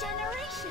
generation.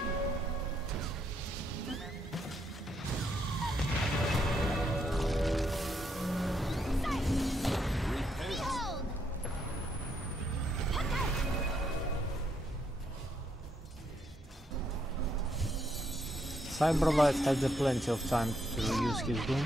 Cyberlight has plenty of time to use his doom.